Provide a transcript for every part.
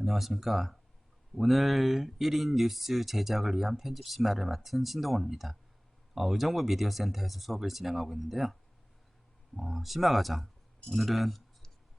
안녕하십니까. 오늘 1인 뉴스 제작을 위한 편집 심화를 맡은 신동원입니다. 어, 의정부 미디어 센터에서 수업을 진행하고 있는데요. 어, 심화 과정. 오늘은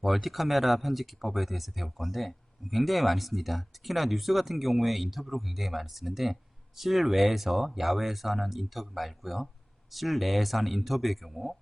멀티카메라 편집 기법에 대해서 배울 건데 굉장히 많이 씁니다. 특히나 뉴스 같은 경우에 인터뷰로 굉장히 많이 쓰는데 실외에서 야외에서 하는 인터뷰 말고요. 실내에서 하는 인터뷰의 경우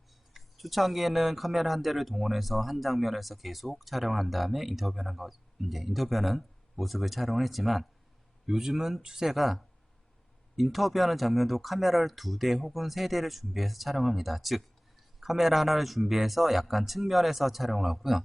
초창기에는 카메라 한 대를 동원해서 한 장면에서 계속 촬영한 다음에 인터뷰하는 것, 이제 인터뷰하는 모습을 촬영을 했지만 요즘은 추세가 인터뷰하는 장면도 카메라를 두 대 혹은 세 대를 준비해서 촬영합니다. 즉, 카메라 하나를 준비해서 약간 측면에서 촬영을 하고요.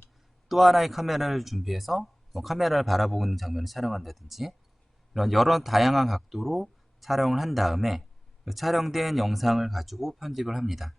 또 하나의 카메라를 준비해서 뭐 카메라를 바라보고 있는 장면을 촬영한다든지 이런 여러 다양한 각도로 촬영을 한 다음에 그 촬영된 영상을 가지고 편집을 합니다.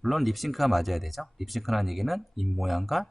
물론 립싱크가 맞아야 되죠. 립싱크라는 얘기는 입모양과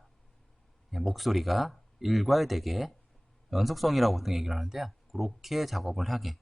예, 목소리가 일괄되게 연속성이라고 보통 얘기를 하는데요. 그렇게 작업을 하게.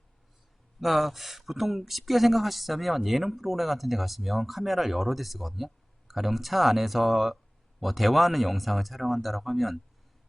그러니까 보통 쉽게 생각하시자면 예능 프로그램 같은 데 가시면 카메라를 여러 대 쓰거든요. 가령 차 안에서 뭐 대화하는 영상을 촬영한다라고 하면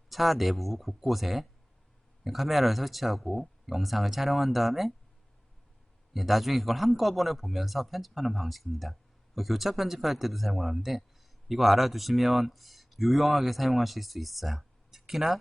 차 내부 곳곳에 카메라를 설치하고 영상을 촬영한 다음에 예, 나중에 그걸 한꺼번에 보면서 편집하는 방식입니다. 뭐 교차 편집할 때도 사용을 하는데 이거 알아두시면 유용하게 사용하실 수 있어요. 특히나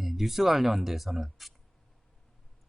예, 뉴스 관련돼서는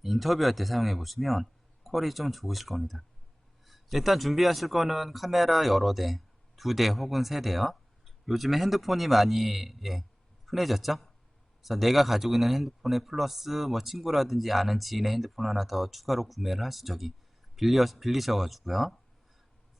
인터뷰할 때 사용해 보시면 퀄이 좀 좋으실 겁니다. 일단 준비하실 거는 카메라 여러 대, 두 대 혹은 세 대요. 요즘에 핸드폰이 많이 예, 흔해졌죠? 그래서 내가 가지고 있는 핸드폰에 플러스 뭐 친구라든지 아는 지인의 핸드폰 하나 더 추가로 구매를 하시 저기 빌려 빌리셔가지고요.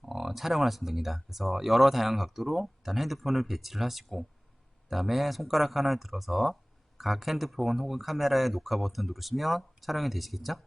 어, 촬영을 하시면 됩니다. 그래서 여러 다양한 각도로 일단 핸드폰을 배치를 하시고 그 다음에 손가락 하나를 들어서 각 핸드폰 혹은 카메라의 녹화 버튼 누르시면 촬영이 되시겠죠?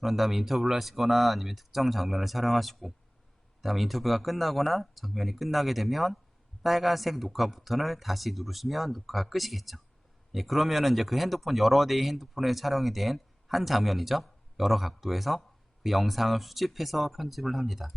그런 다음에 인터뷰를 하시거나 아니면 특정 장면을 촬영하시고 그 다음에 인터뷰가 끝나거나 장면이 끝나게 되면 빨간색 녹화 버튼을 다시 누르시면 녹화가 끝이겠죠. 예, 그러면은 이제 그 핸드폰 여러 대의 핸드폰에 촬영이 된 한 장면이죠. 여러 각도에서 그 영상을 수집해서 편집을 합니다.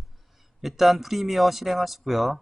일단 프리미어 실행하시고요.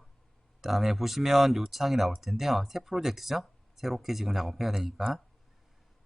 그 다음에 보시면 요 창이 나올 텐데요. 새 프로젝트죠. 새롭게 지금 작업해야 되니까.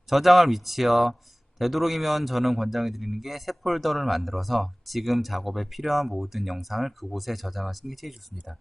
저장할 위치요. 되도록이면 저는 권장해 드리는 게 새 폴더를 만들어서 지금 작업에 필요한 모든 영상을 그곳에 저장하시는 게 제일 좋습니다.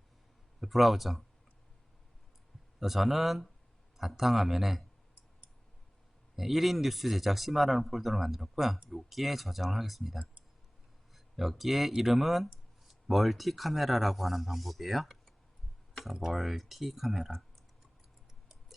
브라우저. 저는 바탕화면에 1인 뉴스 제작 심화라는 폴더를 만들었고요. 여기에 저장을 하겠습니다. 여기에 이름은 멀티 카메라라고 하는 방법이에요. 멀티 카메라.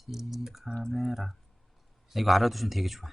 멀티 카메라. 이거 알아두시면 되게 좋아요.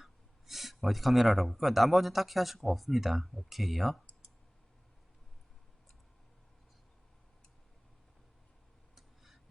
멀티 카메라라고 했고요. 나머지는 딱히 하실 거 없습니다. 오케이요.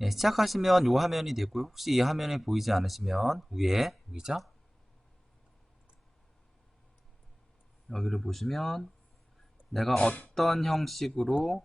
예, 시작하시면 이 화면이 되고요. 혹시 이 화면이 보이지 않으시면 위에 여기죠? 여기를 보시면 내가 어떤 형식으로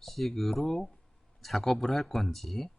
식으로 작업을 할 건지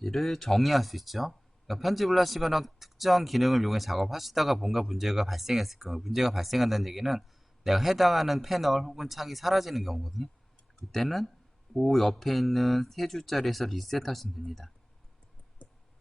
이를 정의할 수 있죠. 그러니까 편집을 하시거나 특정 기능을 이용해 작업하시다가 뭔가 문제가 발생했을 경우 문제가 발생한다는 얘기는 내가 해당하는 패널 혹은 창이 사라지는 경우거든요. 그때는 그 옆에 있는 세 줄자리에서 리셋하시면 됩니다.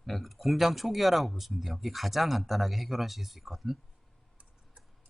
네, 공장 초기화라고 보시면 돼요. 이게 가장 간단하게 해결하실 수 있거든요.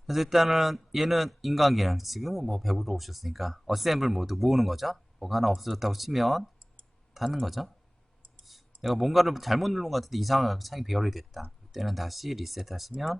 그래서 일단은 얘는 인간 기능. 지금은 뭐 배우러 오셨으니까 어셈블 모드 모으는 거죠. 뭐가 하나 없어졌다고 치면 닫는 거죠. 내가 뭔가를 잘못 누른 것 같은데 이상하게 창이 배열이 됐다. 그때는 다시 리셋하시면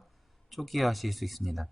초기화하실 수 있습니다.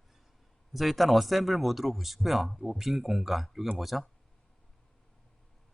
그래서 일단 어셈블 모드로 보시고요. 요빈 공간, 이게 뭐죠?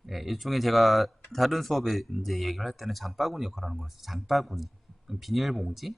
예, 일종의 제가 다른 수업에 이제 얘기를 할 때는 장바구니 역할을 하는 거였어요. 장바구니. 비닐봉지.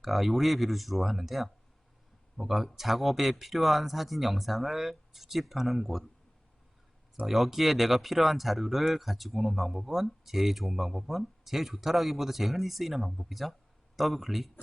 그러니까 요리의 비를 주로 하는데요. 뭐가 작업에 필요한 사진 영상을 수집하는 곳. 여기에 내가 필요한 자료를 가지고 오는 방법은 제일 좋은 방법은 제일 좋다라기보다 제일 흔히 쓰이는 방법이죠. 더블 클릭.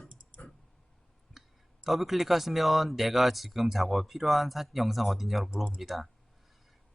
더블 클릭하시면 내가 지금 작업에 필요한 사진 영상 어디냐고 물어봅니다.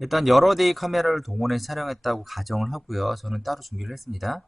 일단 여러 대의 카메라를 동원해 촬영했다고 가정을 하고요. 저는 따로 준비를 했습니다.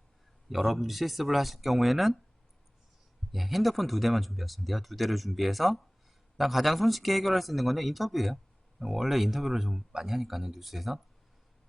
여러분들이 실습을 하실 경우에는 예, 핸드폰 두 대만 돼요. 두 대를 준비해서 일단 가장 손쉽게 해결할 수 있는 거는 인터뷰예요. 원래 인터뷰를 좀 많이 하니까요, 뉴스에서.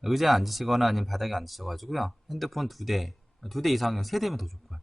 의자에 앉으시거나 아니면 바닥에 앉으셔가지고요. 핸드폰 두 대, 두 대 이상이면 세 대면 더 좋고요.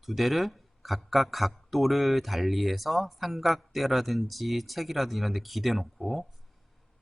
두 대를 각각 각도를 달리해서 삼각대라든지 책이라든지 이런 데 기대 놓고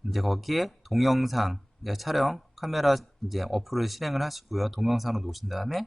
이제 거기에 동영상 이제 촬영 카메라 이제 어플을 실행을 하시고요. 동영상으로 놓으신 다음에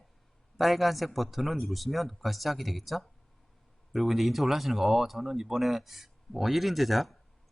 빨간색 버튼을 누르시면 녹화 시작이 되겠죠? 그리고 이제 인터뷰를 하시는 거, 어, 저는 이번에 뭐 1인 제작,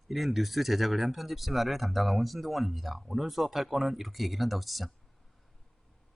1인 뉴스 제작을 위한 편집 심화를 담당하고 온 신동원입니다. 오늘 수업할 거는 이렇게 얘기를 한다고 치죠.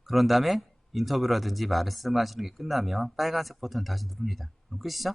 그런 다음에 인터뷰라든지 말씀하시는 게 끝나면 빨간색 버튼 다시 누릅니다. 그럼 끝이죠?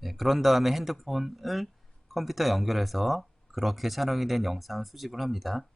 네, 그런 다음에 핸드폰을 컴퓨터에 연결해서 그렇게 촬영이 된 영상을 수집을 합니다.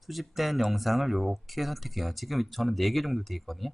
수집된 영상을 이렇게 선택해요. 지금 저는 4개 정도 되어 있거든요.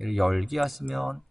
열기 하시면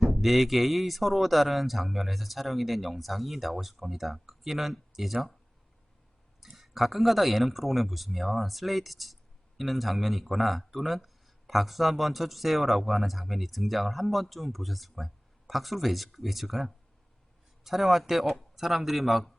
4개의 서로 다른 장면에서 촬영이 된 영상이 나오실 겁니다. 크기는 예죠? 가끔가다 예능 프로그램 보시면 슬레이트 치는 장면이 있거나 또는 박수 한번 쳐주세요 라고 하는 장면이 등장을 한 번쯤 보셨을 거예요. 박수를 왜, 치- 왜 칠까요? 촬영할 때 어, 사람들이 막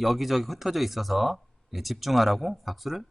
여기저기 흩어져 있어서 예, 집중하라고 박수를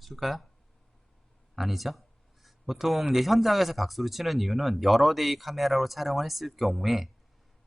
칠까요? 아니죠? 보통 이제 현장에서 박수를 치는 이유는 여러 대의 카메라로 촬영을 했을 경우에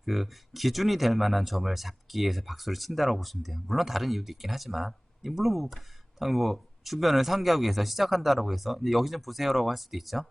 그 기준이 될 만한 점을 잡기 위해서 박수를 친다라고 보시면 돼요. 물론 다른 이유도 있긴 하지만 이 물론 뭐, 당연히 뭐 주변을 상기하기 위해서 시작한다라고 해서 여기 좀 보세요라고 할 수도 있죠.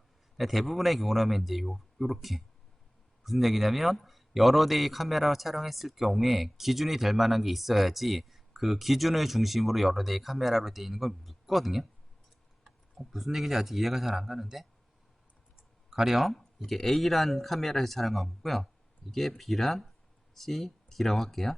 대부분의 경우라면 이제 요 요렇게 무슨 얘기냐면 여러 대의 카메라로 촬영했을 경우에 기준이 될 만한 게 있어야지 그 기준을 중심으로 여러 대의 카메라로 되어 있는 걸 묻거든요. 어, 무슨 얘기인지 아직 이해가 잘 안 가는데 가령 이게 A란 카메라에서 촬영한 거고요. 이게 B란 C, D라고 할게요.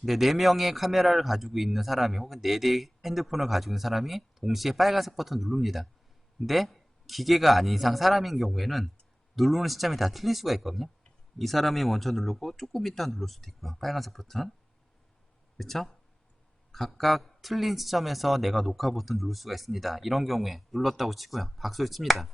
근데 네 명의 카메라를 가지고 있는 사람이 혹은 네 대의 핸드폰을 가지고 있는 사람이 동시에 빨간색 버튼 누릅니다. 근데 기계가 아닌 이상 사람인 경우에는 누르는 시점이 다 틀릴 수가 있거든요. 이 사람이 먼저 누르고 조금 이따 누를 수도 있고요. 빨간색 버튼. 그렇죠? 각각 틀린 시점에서 내가 녹화 버튼 누를 수가 있습니다. 이런 경우에 눌렀다고 치고요. 박수를 칩니다.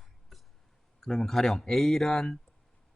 그러면 가령 A란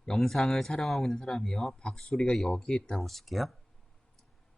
영상을 촬영하고 있는 사람이요. 박소리가 여기에 있다고 칠게요.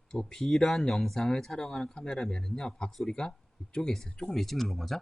또 B란 영상을 촬영하는 카메라맨은요. 박소리가 이쪽에 있어요. 조금 일찍 누른 거죠.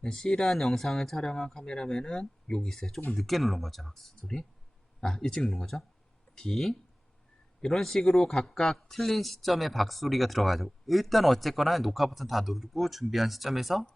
네, C란 영상을 촬영한 카메라맨은 여기 있어요. 조금 늦게 누른 거죠. 박소리. 아, 일찍 누른 거죠. D. 이런 식으로 각각 틀린 시점에 박소리가 들어가죠. 일단 어쨌거나 녹화 버튼 다 누르고 준비한 시점에서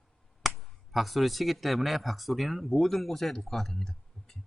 박소리 치기 때문에 박소리는 모든 곳에 녹화가 됩니다. 이렇게.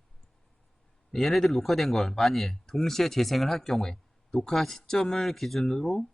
얘네들 녹화된 걸 만일 동시에 재생을 할 경우에 녹화 시점을 기준으로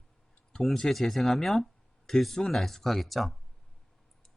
동시에 재생하면 들쑥날쑥하겠죠.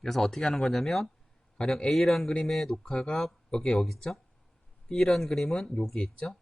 그래서 어떻게 하는 거냐면 가령 A란 그림의 녹화가 여기 여기 있죠. B란 그림은 여기 있죠.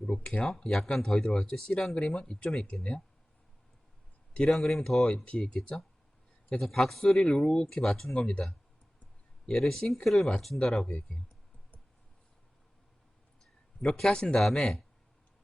이렇게요. 약간 더 들어갔죠. C란 그림은 이쯤에 있겠네요. D란 그림은 더 뒤에 있겠죠. 그래서 박소리를 이렇게 맞추는 겁니다. 얘를 싱크를 맞춘다라고 얘기해요. 이렇게 하신 다음에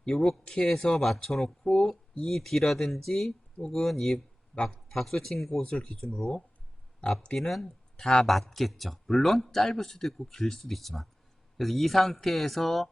이렇게 해서 맞춰놓고 이 D라든지 혹은 이 막 박수 친 곳을 기준으로 앞뒤는 다 맞겠죠. 물론 짧을 수도 있고 길 수도 있지만 그래서 이 상태에서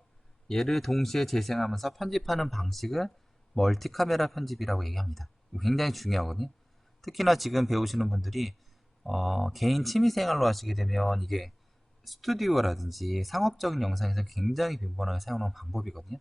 얘를 동시에 재생하면서 편집하는 방식을 멀티 카메라 편집이라고 얘기합니다. 굉장히 중요하거든요. 특히나 지금 배우시는 분들이 어, 개인 취미 생활로 하시게 되면 이게 스튜디오라든지 상업적인 영상에서 굉장히 빈번하게 사용하는 방법이거든요.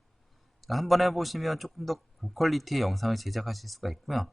그러니까 한번 해보시면 조금 더 고퀄리티의 영상을 제작하실 수가 있고요.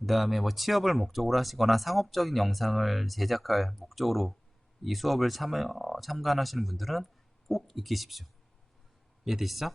그 다음에 뭐 취업을 목적으로 하시거나 상업적인 영상을 제작할 목적으로 이 수업을 참여, 어, 참관하시는 분들은 꼭 익히십시오. 이해되시죠?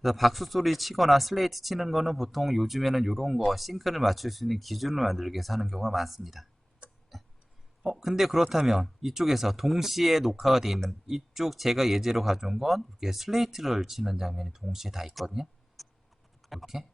그래서 박수 소리 치거나 슬레이트 치는 거는 보통 요즘에는 이런 거 싱크를 맞출 수 있는 기준을 만들기 위해서 하는 경우가 많습니다. 어, 근데 그렇다면 이쪽에서 동시에 녹화가 되어 있는 이쪽 제가 예제로 가져온 건 이렇게 슬레이트를 치는 장면이 동시에 다 있거든요. 이렇게.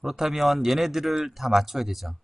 그렇다면 얘네들을 다 맞춰야 되죠.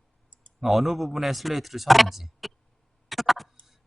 어느 부분에 슬레이트를 쳤는지.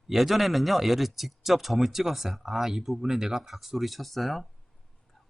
예전에는요, 얘를 직접 점을 찍었어요. 아, 이 부분에 내가 박소리 쳤어요?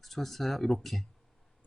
쳤어요? 이렇게.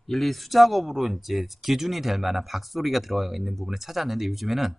일일이 수작업으로 이제 기준이 될 만한 박소리가 들어가 있는 부분을 찾았는데 요즘에는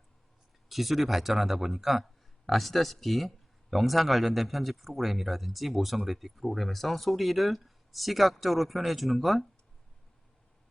기술이 발전하다 보니까 아시다시피 영상 관련된 편집 프로그램이라든지 모션 그래픽 프로그램에서 소리를 시각적으로 표현해 주는 걸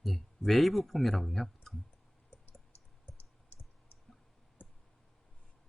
예, 웨이브 폼이라고 해요. 보통.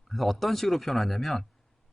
그래서 어떤 식으로 표현하냐면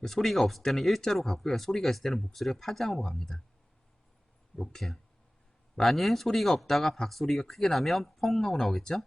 소리가 없을 때는 일자로 가고요. 소리가 있을 때는 목소리가 파장으로 갑니다. 이렇게. 만일 소리가 없다가 박소리가 크게 나면 펑 하고 나오겠죠?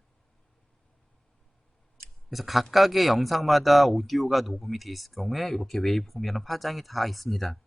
그래서 각각의 영상마다 오디오가 녹음이 되어 있을 경우에 이렇게 웨이브폼이라는 파장이 다 있습니다.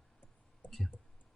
이렇게.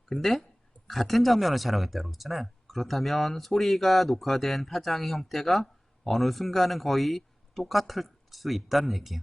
근데 같은 장면을 촬영했다고 했잖아요. 그렇다면 소리가 녹화된 파장의 형태가 어느 순간은 거의 똑같을 수 있다는 얘기예요.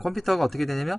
컴퓨터가 어떻게 되냐면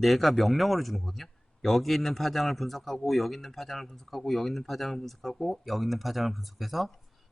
내가 명령어를 주는 거거든요. 여기 있는 파장을 분석하고 여기 있는 파장을 분석하고 여기 있는 파장을 분석하고 여기 있는 파장을 분석해서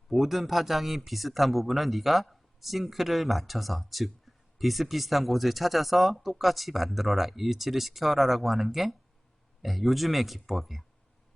모든 파장이 비슷한 부분은 네가 싱크를 맞춰서 즉 비슷비슷한 곳을 찾아서 똑같이 만들어라 일치를 시켜라 라고 하는 게 예, 요즘의 기법이에요.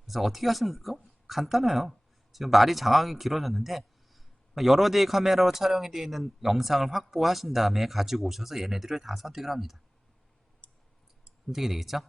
그래서 어떻게 하십니까? 간단해요. 지금 말이 장황히 길어졌는데 여러 대의 카메라로 촬영이 되어 있는 영상을 확보하신 다음에 가지고 오셔서 얘네들을 다 선택을 합니다. 선택이 되겠죠?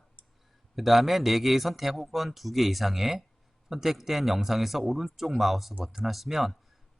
그 다음에 4개의 선택 혹은 2개 이상의 선택된 영상에서 오른쪽 마우스 버튼 하시면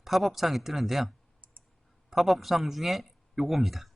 팝업 창이 뜨는데요. 팝업 창 중에 요겁니다.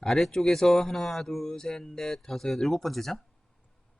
아래쪽에서 하나, 둘, 셋, 넷, 다섯, 여섯, 일곱 번째죠?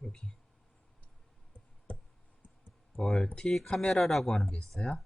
여기. 멀티 카메라라고 하는 게 있어요.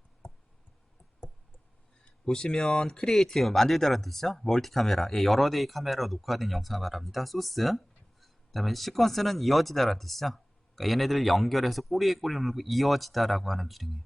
보시면 크리에이티브 만들다라는 뜻이죠. 멀티 카메라. 예, 여러 대의 카메라로 녹화된 영상을 말합니다. 소스. 그 다음에 시퀀스는 이어지다라는 뜻이죠. 그러니까 얘네들을 연결해서 꼬리에 꼬리를 물고 이어지다라고 하는 기능이에요.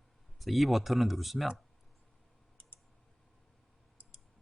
이 버튼을 누르시면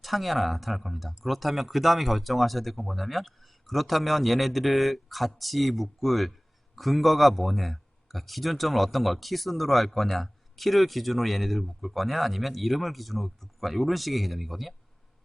창이 하나 나타날 겁니다. 그렇다면 그 다음에 결정하셔야 될 건 뭐냐면 그렇다면 얘네들을 같이 묶을 근거가 뭐냐 그러니까 기준점을 어떤 걸 키순으로 할 거냐 키를 기준으로 얘네들을 묶을 거냐 아니면 이름을 기준으로 묶을 거냐 이런 식의 개념이거든요.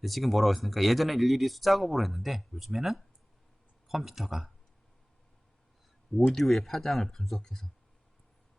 지금 뭐라고 했습니까? 예전에 일일이 수작업으로 했는데 요즘에는 컴퓨터가 오디오의 파장을 분석해서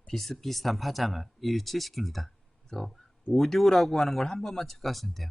비슷비슷한 파장을 일치시킵니다. 그래서 오디오라고 하는 걸 한 번만 체크하시면 돼요.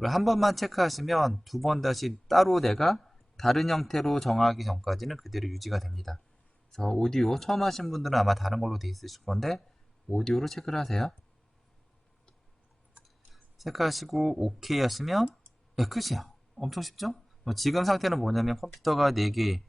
한 번만 체크하시면 두 번 다시 따로 내가 다른 형태로 정하기 전까지는 그대로 유지가 됩니다. 그래서 오디오 처음 하신 분들은 아마 다른 걸로 돼 있으실 건데 오디오로 체크를 하세요. 체크하시고 OK 하시면 네, 끝이에요. 엄청 쉽죠? 뭐 지금 상태는 뭐냐면 컴퓨터가 4개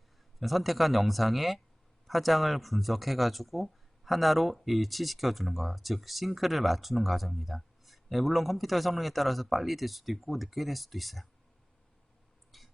선택한 영상에 파장을 분석해가지고 하나로 일치시켜 주는 거, 즉 싱크를 맞추는 과정입니다. 네, 물론 컴퓨터의 성능에 따라서 빨리 될 수도 있고 늦게 될 수도 있어요.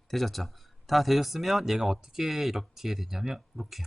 되셨죠? 다 되셨으면 얘가 어떻게 이렇게 되냐면 이렇게요.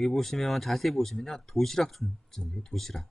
여기 보시면 자세히 보시면요 도시락 좀 도시락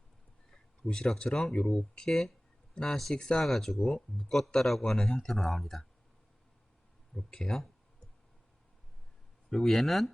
도시락처럼 이렇게 하나씩 쌓아가지고 묶었다라고 하는 형태로 나옵니다. 이렇게요. 그리고 얘는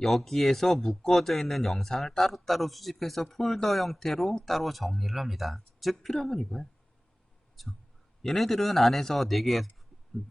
여기에서 묶어져 있는 영상을 따로따로 수집해서 폴더 형태로 따로 정리를 합니다. 즉 필요하면 이거예요. 그렇죠? 얘네들은 안에서 4개,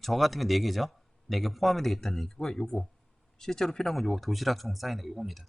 저 같은 게 4개죠. 4개 포함이 되겠다는 얘기고 요거 실제로 필요한 건 요거 도시락처럼 쌓이는 요겁니다.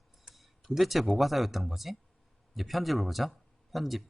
도대체 뭐가 쌓였던 거지? 이제 편집을 보죠. 편집.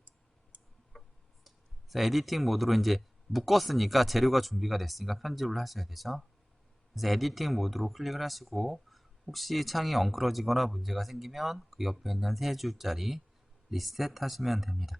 그래서 에디팅 모드로 이제 묶었으니까 재료가 준비가 됐으니까 편집을 하셔야 되죠. 그래서 에디팅 모드로 클릭을 하시고 혹시 창이 엉클어지거나 문제가 생기면 그 옆에 있는 세 줄짜리 리셋 하시면 됩니다.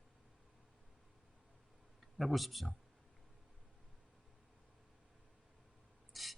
해보십시오.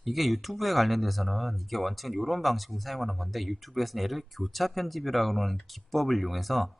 이게 유튜브에 관련돼서는 이게 원칙은 이런 방식으로 사용하는 건데 유튜브에서는 얘를 교차 편집이라고 하는 기법을 이용해서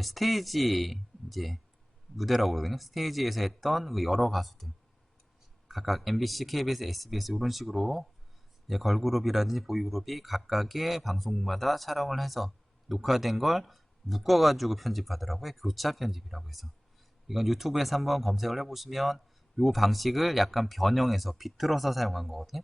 스테이지 이제 무대라고 그러거든요. 스테이지에서 했던 그 여러 가수들 각각 MBC, KBS, SBS 이런 식으로 걸그룹이라든지 보이그룹이 각각의 방송마다 촬영을 해서 녹화된 걸 묶어가지고 편집하더라고요. 교차 편집이라고 해서. 이건 유튜브에서 한번 검색을 해보시면 이 방식을 약간 변형해서 비틀어서 사용한 거거든요.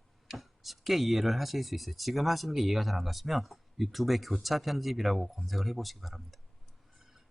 쉽게 이해를 하실 수 있어요. 지금 하시는 게 이해가 잘 안 가시면 유튜브에 교차 편집이라고 검색을 해보시기 바랍니다.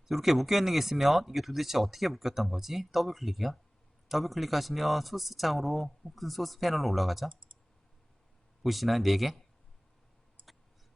이렇게 묶여있는 게 있으면 이게 도대체 어떻게 묶였던 거지? 더블 클릭이요. 더블 클릭하시면 소스 창으로 혹은 소스 패널로 올라가죠. 보시나요? 4개?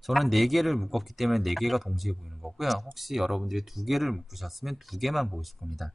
저는 4개를 묶었기 때문에 4개가 동시에 보이는 거고요. 혹시 여러분들이 2개를 묶으셨으면 2개만 보이실 겁니다.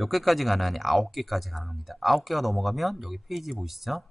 몇 개까지 가능하니? 9개까지 가능합니다. 9개가 넘어가면 여기 페이지 보이시죠?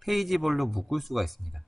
페이지별로 묶을 수가 있습니다.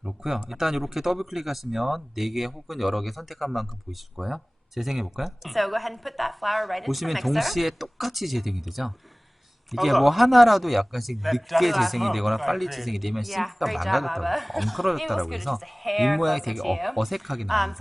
그렇고요. 일단 이렇게 더블 클릭하시면 4개 혹은 여러 개 선택한 만큼 보이실 거예요. 재생해 볼까요? So 보시면. 동시에 똑같이 재생이 되죠. 이게. 뭐 하나라도 약간씩 네, 늦게 자, 재생이 어, 되거나 네, 빨리. 재생이 되면 job, 망가졌다고. 엉클어졌다라고 해서 입모양이 되게. 어, Um,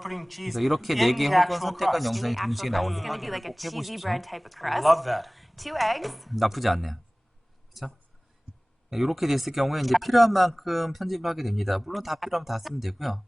putting cheese 그래서 이렇게 in 4개 the 혹은 선택한. 영상이 동시에 나오는 거 eggs. 나쁘지 않네요. 그렇죠? 이렇게 됐을 경우에 이제 필요한 만큼 편집을 하게 됩니다. 물론 다 필요하면 다 쓰면 되고요.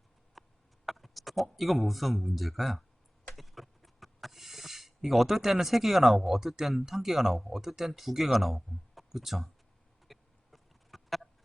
어, 이건 무슨 문제일까요? 이거 어떨 때는 3개가 나오고, 어떨 때는 1개가 나오고, 어떨 때는 2개가 나오고, 그쵸?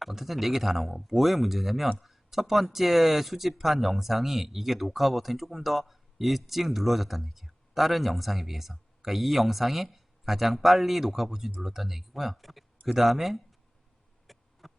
어떨 때는 4개 다 나오고. 뭐의 문제냐면, 첫 번째 수집한 영상이 이게 녹화 버튼이 조금 더 일찍 눌러졌다는 얘기예요. 다른 영상에 비해서. 그러니까 이 영상이 가장 빨리 녹화 버튼을 눌렀다는 얘기고요. 그 다음에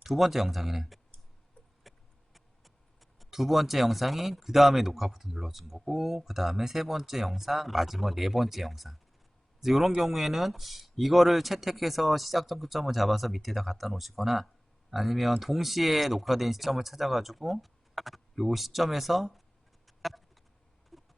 두 번째 영상이네. 두 번째 영상이 그 다음에 녹화 버튼 눌러진 거고, 그 다음에 세 번째 영상, 마지막 네 번째 영상. 그래서 이런 경우에는 이거를 채택해서 시작점 끝점을 잡아서 밑에다 갖다 놓으시거나 아니면 동시에 녹화된 시점을 찾아가지고 요 시점에서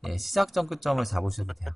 예, 시작점 끝점을 잡으셔도 돼요.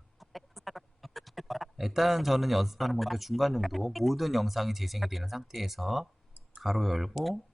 일단 저는 연습하는 거니까 중간 정도 모든 영상이 재생이 되는 상태에서 가로 열고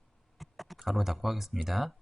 가로 닫고 하겠습니다.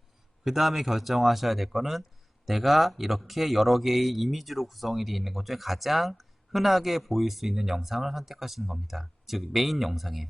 그 다음에 결정하셔야 될 거는 내가 이렇게 여러 개의 이미지로 구성이 되어 있는 것 중에 가장 흔하게 보일 수 있는 영상을 선택하시는 겁니다. 즉 메인 영상이에요.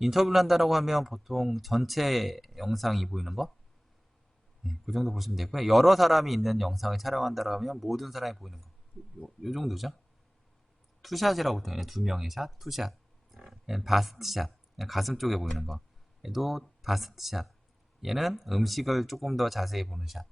인터뷰를 한다라고 하면 보통 전체 영상이 보이는 거? 네, 그 정도 보시면 되고요. 여러 사람이 있는 영상을 촬영한다라고 하면 모든 사람이 보이는 거. 요, 요 정도죠. 투샷이라고 해요. 두 명의 샷, 투샷. 얘는 바스트 샷. 가슴 쪽에 보이는 거. 얘도 바스트 샷. 얘는 음식을 조금 더 자세히 보는 샷.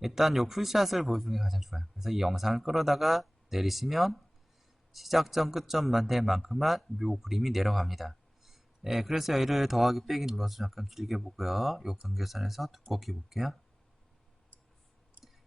일단 요 풀샷을 보여주는 게 가장 좋아요. 그래서 이 영상을 끌어다가 내리시면 시작점 끝점만 될 만큼만 요 그림이 내려갑니다. 네, 그래서 얘를 더하기 빼기 눌러서 약간 길게 보고요. 요 경계선에서 두껍게 볼게요.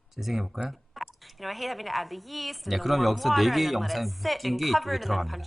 재생해 볼까요? 네, 그럼 여기서 water 네 and 개의 then let 영상이 it sit 묶인 게 이쪽에 들어갑니다.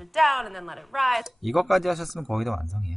이것까지 하셨으면 거의 다 완성이에요.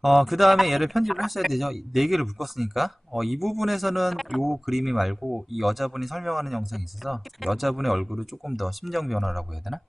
어, 그 다음에 얘를 편집을 하셔야 되죠. 네 개를 묶었으니까. 어, 이 부분에서는 요 그림이 말고 이 여자분이 설명하는 영상이 있어서 여자분의 얼굴을 조금 더 심정 변화라고 해야 되나?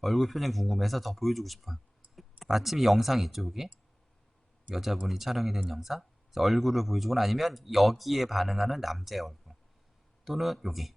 얼굴 표정이 궁금해서 더 보여주고 싶어요. 마침 이 영상이 있죠, 여기. 여자분이 촬영이 된 영상. 얼굴을 보여주거나 아니면 여기에 반응하는 남자의 얼굴. 또는 여기.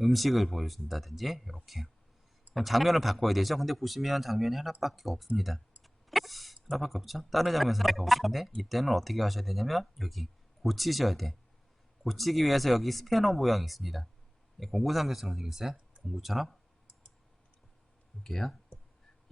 음식을 보여준다든지, 이렇게. 장면을 바꿔야 되죠. 근데 보시면 장면이 하나밖에 없습니다. 하나밖에 없죠. 다른 장면 선택하고 싶은데 이때는 어떻게 하셔야 되냐면 여기 고치셔야 돼. 고치기 위해서 여기 스패너 모양이 있습니다. 예, 공구 삼겹처럼 생겼어요. 공구처럼. 볼게요.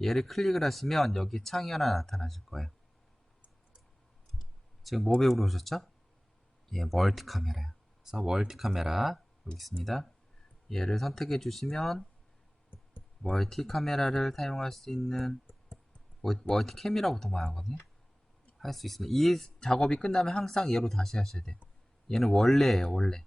얘를 클릭을 하시면 여기 창이 하나 나타나실 거예요. 지금 뭐 배우러 오셨죠? 예, 멀티 카메라요. 그래서 멀티 카메라 여기 있습니다. 얘를 선택해 주시면 멀티 카메라를 사용할 수 있는 뭐, 멀티캠이라고 보통 말하거든요. 할 수 있습니다. 이 작업이 끝나면 항상 얘로 다시 하셔야 돼요. 얘는 원래예요, 원래.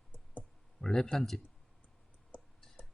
원래 편집.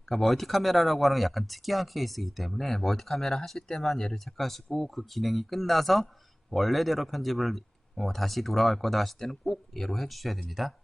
그러니까 멀티 카메라라고 하는 건 약간 특이한 케이스이기 때문에 멀티 카메라 하실 때만 얘를 체크하시고 그 기능이 끝나서 원래대로 편집을 어, 다시 돌아갈 거다 하실 때는 꼭 얘로 해주셔야 됩니다.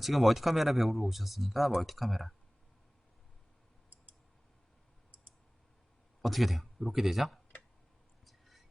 지금 멀티 카메라 배우러 오셨으니까 멀티 카메라. 어떻게 돼요? 이렇게 되죠?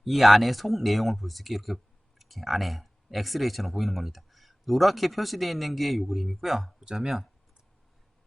이 안에 속 내용을 볼 수 있게 이렇게, 이렇게 안에 엑스레이처럼 보이는 겁니다. 노랗게 표시되어 있는 게 이 그림이고요. 보자면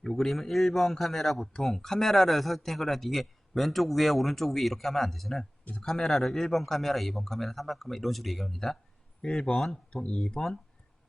이 그림은 1번 카메라 보통 카메라를 선택을 할 때 이게 왼쪽 위에 오른쪽 위에 이렇게 하면 안 되잖아요. 그래서 카메라를 1번 카메라, 2번 카메라, 3번 카메라 이런 식으로 얘기합니다. 1번, 보통 2번,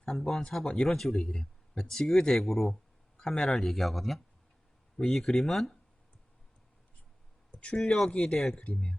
3번, 4번 이런 식으로 얘기를 해요. 그러니까 지그재그로 카메라를 얘기하거든요. 이 그림은 출력이 될 그림이에요.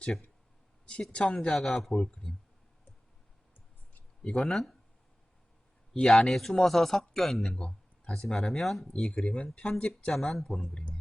즉 시청자가 볼 그림. 이거는 이 안에 숨어서 섞여 있는 거. 다시 말하면 이 그림은 편집자만 보는 그림이에요.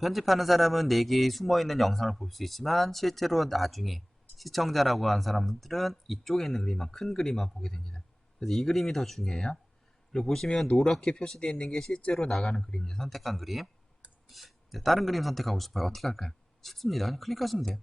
편집하는 사람은 4개의 숨어있는 영상을 볼 수 있지만 실제로 나중에 시청자라고 하는 사람들은 이쪽에 있는 그림만 큰 그림만 보게 됩니다. 그래서 이 그림이 더 중요해요. 그리고 보시면 노랗게 표시되어 있는 게 실제로 나가는 그림이에요. 선택한 그림. 네, 다른 그림 선택하고 싶어요. 어떻게 할까요? 쉽습니다. 클릭하시면 돼요.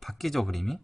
바뀌죠, 그림이.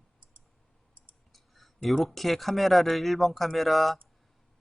이렇게 카메라를 1번 카메라,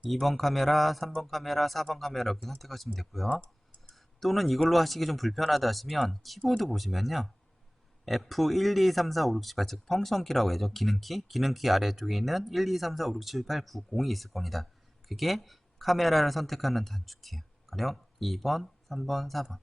2번 카메라, 3번 카메라, 4번 카메라 이렇게 선택하시면 되고요. 또는 이걸로 하시기 좀 불편하다 하시면 키보드 보시면요. F1, 2, 3, 4, 5, 6, 7, 8, 즉 펑션 키라고 해죠. 기능키. 기능키 아래쪽에 있는 1, 2, 3, 4, 5, 6, 7, 8, 9, 0이 있을 겁니다. 그게 카메라를 선택하는 단축키예요. 가령 2번, 3번, 4번.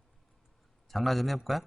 장난 좀 해볼까요?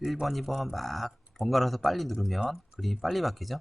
1번, 2번 막 번갈아서 빨리 누르면 그림이 빨리 바뀌죠.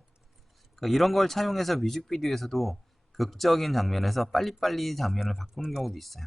그러니까 이런 걸 차용해서 뮤직비디오에서도 극적인 장면에서 빨리빨리 장면을 바꾸는 경우도 있어요.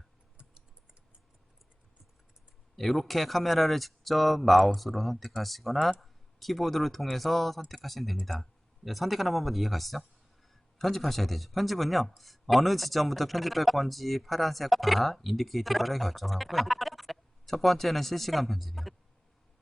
이렇게 카메라를 직접 마우스로 선택하시거나 키보드를 통해서 선택하시면 됩니다. 예, 선택하는 방법 이해가시죠? 편집하셔야 되죠. 편집은요, 어느 지점부터 편집할 건지 파란색 바, 인디케이터 바를 결정하고요. 첫 번째는 실시간 편집이에요.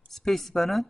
스페이스바는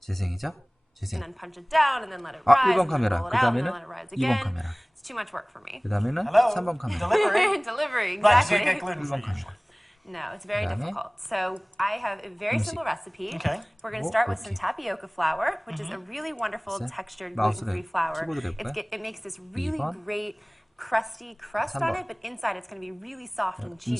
재생이죠? 재생. And then punch it down and then let it 아, rise. 1번 and then 카메라. roll 그 it out and 다음에는 then let it rise 2번 again. 카메라. It's too much work for me. 그 다음에는 Hello? 3번 카메라. Delivery. Delivery, Glad to see you exactly. get gluten 1번 free. 카메라. No, it's very 그다음에 difficult. So I have a very 음식. simple recipe. Okay. We're going 오, to start with some 오케이. tapioca flour, which is a really wonderful 글쎄, textured 마우스를 gluten-free flour. 키보드로 It's, 해볼까요? get- it makes this really 2번. great crusty crust on 3번. it, but inside it's going to be really soft and 음식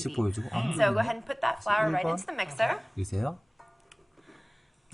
cheesy. 보여주고 아, So go ahead and put that flour right 1번. into the mixer. 유세요.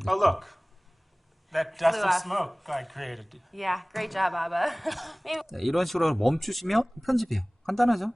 Oh, look. That dust Flew of off. smoke I created. Yeah, great job, Abba. Maybe 자, 이런 식으로 멈추시면 편집해요. 간단하죠?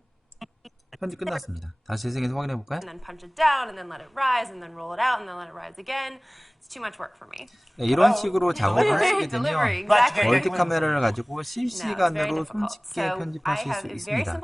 편집 끝났습니다. 다시 재생해서 확인해 볼까요? and then punch it down and then let it rise and then roll it out and then let it rise again. It's too much work for me. 네, 이런 식으로 작업을 하시게 되면. 멀티 카메라를 가지고 실시간으로. 손쉽게 편집하실 수 있습니다.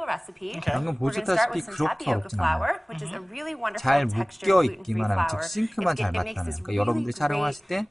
방금 보셨다시피 그렇게 wonderful 잘 묶여 있기만 하면 즉. 싱크만 잘 맞다면 그러니까 여러분들이 촬영하실 때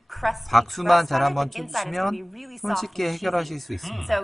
박수만 잘 한번 쳐주시면 손쉽게 해결하실. 수 있습니다.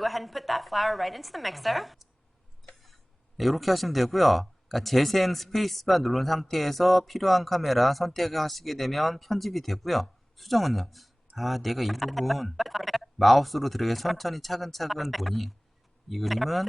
이렇게 하시면 되고요. 그러니까 재생 스페이스바 누른 상태에서 필요한 카메라 선택하시게 되면 편집이 되고요. 수정은요. 아, 내가 이 부분 마우스로 들어게 천천히 차근차근 보니 이 그림은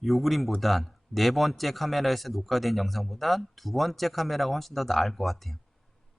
이 그림보단 네 번째 카메라에서 녹화된 영상보단 두 번째 카메라가 훨씬 더 나을 것 같아요.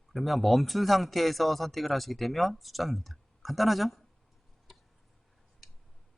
그러면 멈춘 상태에서 선택을 하시게 되면 수정입니다. 간단하죠?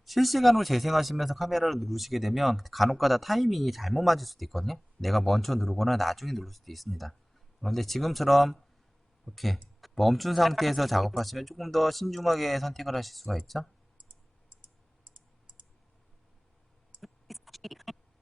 실시간으로 재생하시면서 카메라를 누르시게 되면 간혹가다 타이밍이 잘못 맞을 수도 있거든요. 내가 먼저 누르거나 나중에 누를 수도 있습니다. 그런데 지금처럼 이렇게 멈춘 상태에서 작업하시면 조금 더 신중하게 선택을 하실 수가 있죠.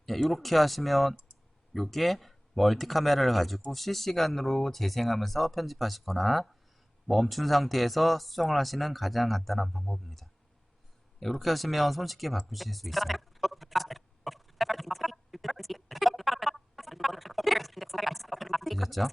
예, 이렇게 하시면 이게 멀티 카메라를 가지고 실시간으로 재생하면서 편집하시거나 멈춘 상태에서 수정을 하시는 가장 간단한 방법입니다. 이렇게 하시면 손쉽게 바꾸실 수 있어요. 되셨죠?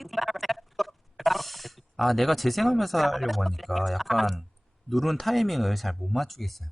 아, 내가 재생하면서 하려고 하니까 약간 누른 타이밍을 잘 못 맞추겠어요.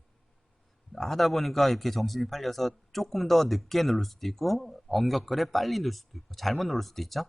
하다 보니까 이렇게 정신이 팔려서 조금 더 늦게 누를 수도 있고 엉격거려 빨리 누를 수도 있고 잘못 누를 수도 있죠.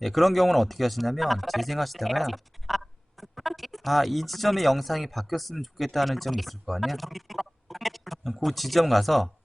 네, 그런 경우는 어떻게 하시냐면 재생하시다가요. 아, 이 지점의 영상이 바뀌었으면 좋겠다는 점이 있을 거 아니에요? 그 지점 가서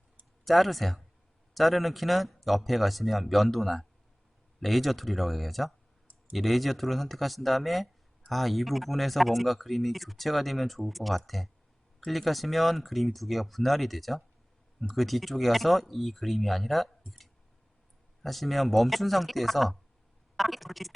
자르세요. 자르는 키는 옆에 가시면 면도날, 레이저 툴이라고 얘기하죠. 이 레이저 툴을 선택하신 다음에 아, 이 부분에서 뭔가 그림이 교체가 되면 좋을 것 같아. 클릭하시면 그림이 두 개가 분할이 되죠. 그 뒤쪽에 가서 이 그림이 아니라 이 그림. 하시면 멈춘 상태에서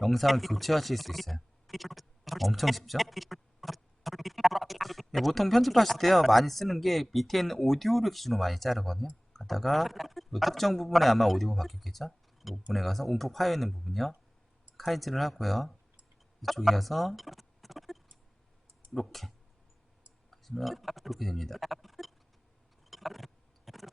영상을 교체하실 수 있어요. 엄청 쉽죠? 예, 보통 편집하실 때요 많이 쓰는 게 밑에 있는 오디오를 기준으로 많이 자르거든요. 가다가 요 특정 부분에 아마 오디오가 바뀌었겠죠? 이 부분에 가서 움푹 파여 있는 부분요 카이즈를 하고요. 이쪽에 가서 이렇게 하시면 이렇게 됩니다.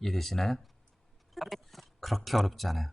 이해되시나요? 그렇게 어렵지 않아요.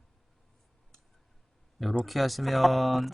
이렇게 하시면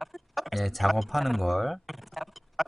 예, 작업하는 걸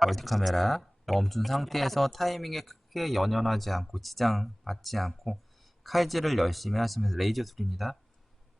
멀티카메라 멈춘 상태에서 타이밍에 크게 연연하지 않고 지장 받지 않고 칼질을 열심히 하시면서 레이저 툴입니다.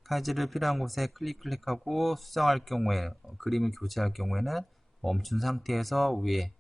칼질을 필요한 곳에 클릭 클릭하고 수정할 경우에 어, 그림을 교체할 경우에는 멈춘 상태에서 위에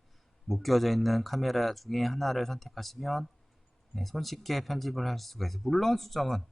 묶여져 있는 카메라 중에 하나를 선택하시면 예, 손쉽게 편집을 할 수가 있어요. 물론 수정은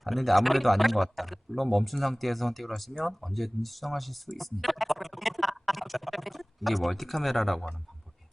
봤는데 아무래도 아닌 것 같다. 물론 멈춘 상태에서 선택을 하시면 언제든지 수정하실 수 있습니다. 이게 멀티 카메라라고 하는 방법이에요.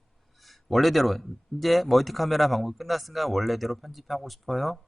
원래대로 이제 멀티 카메라 방법이 끝났으니까 원래대로 편집하고 싶어요.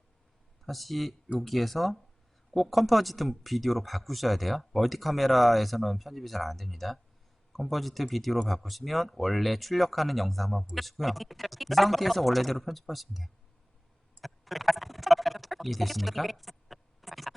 다시 여기에서 꼭 컴포지트 비디오로 바꾸셔야 돼요. 멀티 카메라에서는 편집이 잘 안 됩니다. 컴포지트 비디오로 바꾸시면 원래 출력하는 영상만 보이시고요. 이 상태에서 원래대로 편집하시면 돼요. 이해되십니까?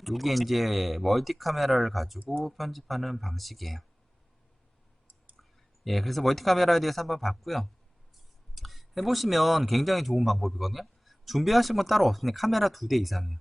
이게 이제 멀티 카메라를 가지고 편집하는 방식이에요. 예, 그래서 멀티 카메라에 대해서 한번 봤고요. 해보시면 굉장히 좋은 방법이거든요. 준비하신 건 따로 없으니 카메라 두 대 이상이에요.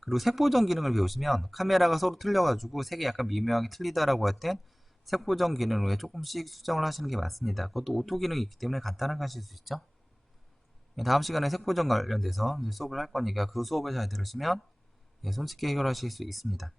그리고 색보정 기능을 배우시면 카메라가 서로 틀려가지고 색이 약간 미묘하게 틀리다라고 할 땐 색보정 기능을 조금씩 수정을 하시는 게 맞습니다. 그것도 오토 기능이 있기 때문에 간단하게 하실 수 있죠. 예, 다음 시간에 색보정 관련돼서 수업을 할 거니까 그 수업을 잘 들으시면 예, 손쉽게 해결하실 수 있습니다.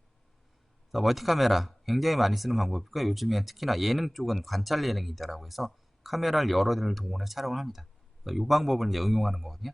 그래서 멀티 카메라 굉장히 많이 쓰는 방법이고요. 요즘에 특히나 예능 쪽은 관찰 예능이다라고 해서 카메라를 여러 대를 동원해 촬영을 합니다. 이 방법을 이제 응용하는 거거든요.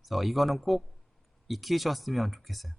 그래서 이거는 꼭 익히셨으면 좋겠어요.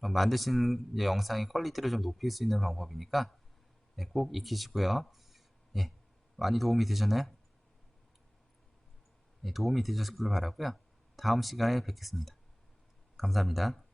만드신 영상의 퀄리티를 좀 높일 수 있는 방법이니까 네, 꼭 익히시고요. 예, 많이 도움이 되셨나요? 네, 도움이 되셨길 바라고요. 다음 시간에 뵙겠습니다. 감사합니다.